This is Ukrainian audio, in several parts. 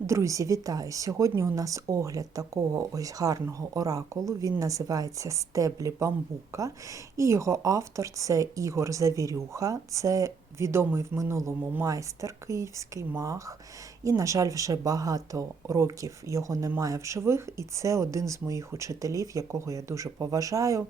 Друзі, вітаю! Сьогодні у нас огляд такого ось гарного оракулу. Він називається Стеблі бамбука, і його автор це Ігор Завірюха, це відомий в минулому майстер київський маг. І, на жаль, вже багато років його немає в живих, і це один з моїх учителів, якого я дуже поважаю,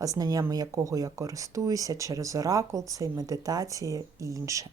знаннями якого я користуюся через оракул, це медитації і інше.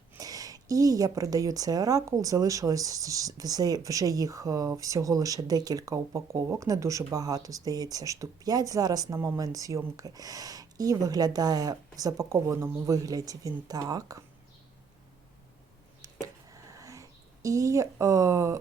І я продаю цей оракул, залишилось вже їх е, всього лише декілька упаковок, не дуже багато, здається, штук 5 зараз на момент зйомки. І виглядає в запакованому вигляді він так. І е,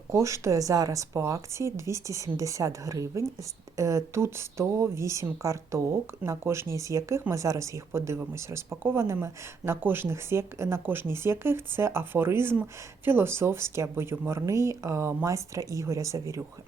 коштує зараз по акції 270 гривень. Е, Тут 108 карток, на кожній з яких ми зараз їх подивимось розпакованими, на, кожних з як, на кожній з яких це афоризм філософський або юморний е, майстра Ігоря Завірюхи.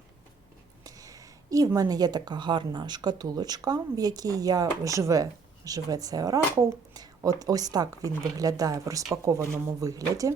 І в мене є така гарна шкатулочка, в якій я живе, живе цей оракул. От Ось так він виглядає в розпакованому вигляді.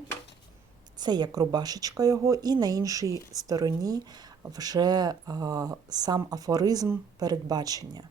Це як рубашечка його, і на іншій стороні вже е, сам афоризм передбачення.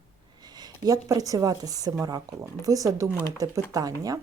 Як працювати з цим оракулом? Ви задумуєте питання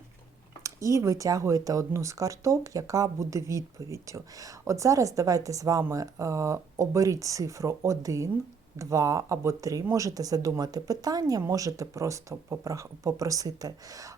і витягуєте одну з карток, яка буде відповіддю. От зараз давайте з вами е, оберіть цифру 1, 2 або 3. Можете задумати питання, можете просто попросити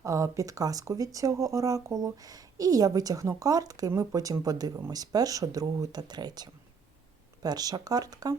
е, підказку від цього оракулу. І я витягну картки, і ми потім подивимось першу, другу та третю. Перша картка.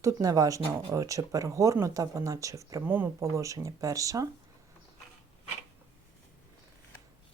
Тут не важно, чи перегорнута вона, чи в прямому положенні перша,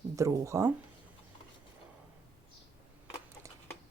друга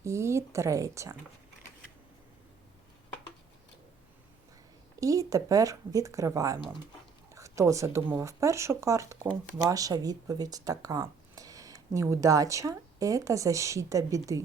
і третя. І тепер відкриваємо. Хто задумував першу картку, ваша відповідь така. Неудача це защита біди.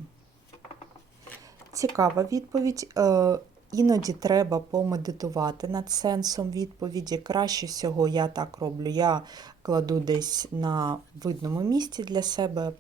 Цікава відповідь. Е, іноді треба помедитувати над сенсом відповіді. Краще всього, я так роблю. Я кладу десь на видному місці для себе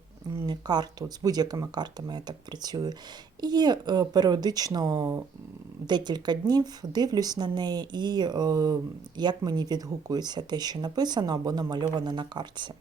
карту, з будь-якими картами я так працюю. І е, періодично декілька днів дивлюсь на неї, і е, як мені відгукується те, що написано або намальовано на картці.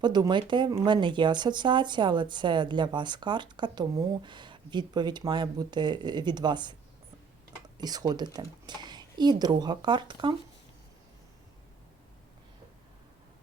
Подумайте, в мене є асоціація, але це для вас картка, тому відповідь має бути від вас ісходити. І друга картка.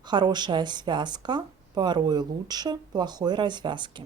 Хорошая связка, порой лучше плохой розв'язки.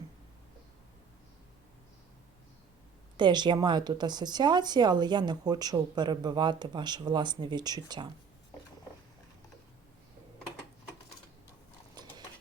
Теж я маю тут асоціації, але я не хочу перебивати ваше власне відчуття.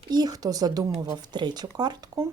І хто задумував третю картку.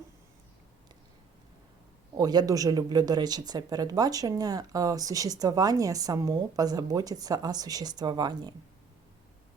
О, я дуже люблю, до речі, це передбачення. Существування само позаботиться о существуванні.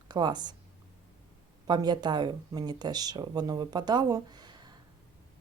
Клас. Пам'ятаю, мені теж воно випадало.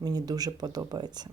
Мені дуже подобається.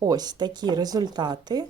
Ось такі результати.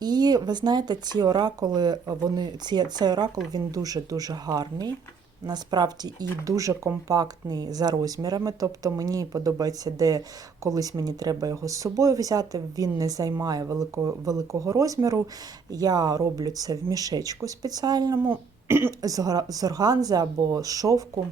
І ви знаєте, ці оракули, вони, ці, цей оракул він дуже-дуже гарний. Насправді і дуже компактний за розмірами. Тобто мені подобається, де колись мені треба його з собою взяти. Він не займає великого, великого розміру. Я роблю це в мішечку спеціальному з органзи або з шовку,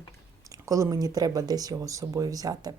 коли мені треба десь його з собою взяти.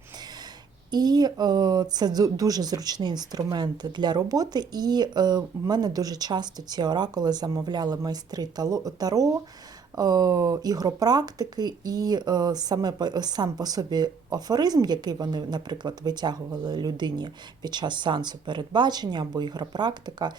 І е, це дуже зручний інструмент для роботи. І е, в мене дуже часто ці оракули замовляли майстри таро, е, ігропрактики, і саме сам по собі афоризм, який вони, наприклад, витягували людині під час сеансу передбачення або ігропрактика,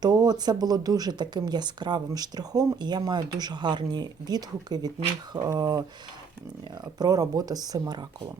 то це було дуже таким яскравим штрихом, і я маю дуже гарні відгуки від них про роботу з цим оракулом.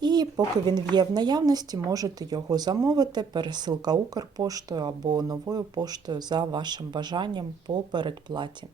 І поки він є в наявності, можете його замовити, пересилка Укрпоштою або новою поштою за вашим бажанням по передплаті.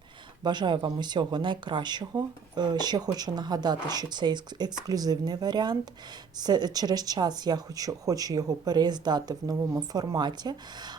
Бажаю вам усього найкращого. Е, ще хочу нагадати, що це ексклюзивний варіант. Це, Через час я хочу, хочу його переїздати в новому форматі,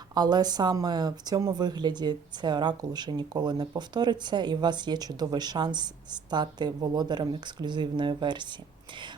але саме в цьому вигляді це оракул вже ніколи не повториться, і у вас є чудовий шанс стати володарем ексклюзивної версії.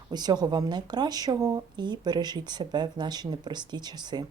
Усього вам найкращого і бережіть себе в наші непрості часи.